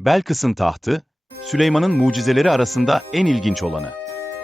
Belkıs'ın tahtı, Süleyman'ın mucizeleri arasında en ilginç olanı.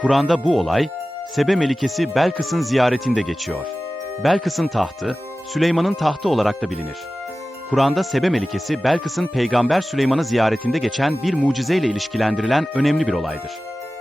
Kur'an'da bu olay, Sebe Melikesi Belkıs'ın ziyaretinde geçiyor. Belkıs'ın tahtı, Süleyman'ın tahtı olarak da bilinir. Kur'an'da Sebe Melikesi Belkıs'ın Peygamber Süleyman'ı ziyaretinde geçen bir mucizeyle ilişkilendirilen önemli bir olaydır.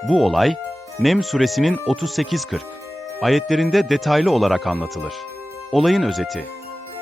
Bu olay, Nem suresinin 38-40 ayetlerinde detaylı olarak anlatılır. Olayın özeti,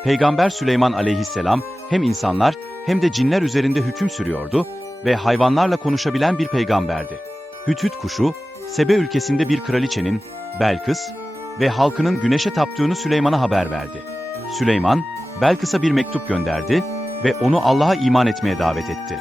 Peygamber Süleyman aleyhisselam hem insanlar hem de cinler üzerinde hüküm sürüyordu ve hayvanlarla konuşabilen bir peygamberdi. Hüthüt kuşu, Sebe ülkesinde bir kraliçenin, Belkıs ve halkının güneşe taptığını Süleyman'a haber verdi. Süleyman, Belkıs'a bir mektup gönderdi ve onu Allah'a iman etmeye davet etti.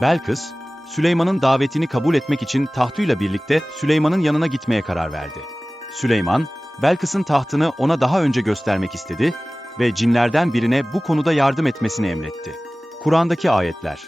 Belkıs, Süleyman'ın davetini kabul etmek için tahtıyla birlikte Süleyman'ın yanına gitmeye karar verdi. Süleyman, Belkıs'ın tahtını ona daha önce göstermek istedi ve cinlerden birine bu konuda yardım etmesini emretti. Kur'an'daki ayetler,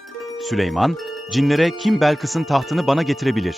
Süleyman, cinlere kim Belkıs'ın tahtını bana getirebilir?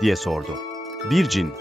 diye sordu. Bir cin,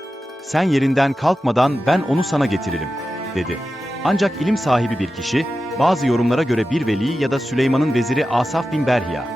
sen yerinden kalkmadan ben onu sana getiririm, dedi. Ancak ilim sahibi bir kişi, bazı yorumlara göre bir veli ya da Süleyman'ın veziri Asaf bin Berhiya,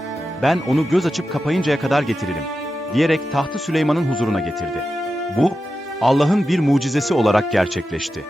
ben onu göz açıp kapayıncaya kadar getiririm, diyerek tahtı Süleyman'ın huzuruna getirdi. Bu, Allah'ın bir mucizesi olarak gerçekleşti.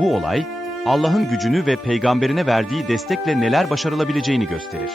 Bu olay, Allah'ın gücünü ve peygamberine verdiği destekle neler başarılabileceğini gösterir.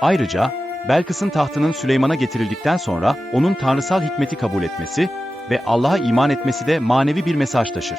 Ayrıca, Belkıs'ın tahtının Süleyman'a getirildikten sonra onun tanrısal hikmeti kabul etmesi ve Allah'a iman etmesi de manevi bir mesaj taşır.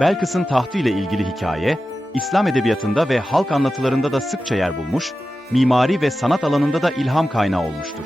Belkıs'ın tahtı ile ilgili hikaye, İslam edebiyatında ve halk anlatılarında da sıkça yer bulmuş, mimari ve sanat alanında da ilham kaynağı olmuştur.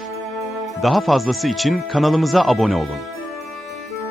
Daha fazlası için kanalımıza abone olun.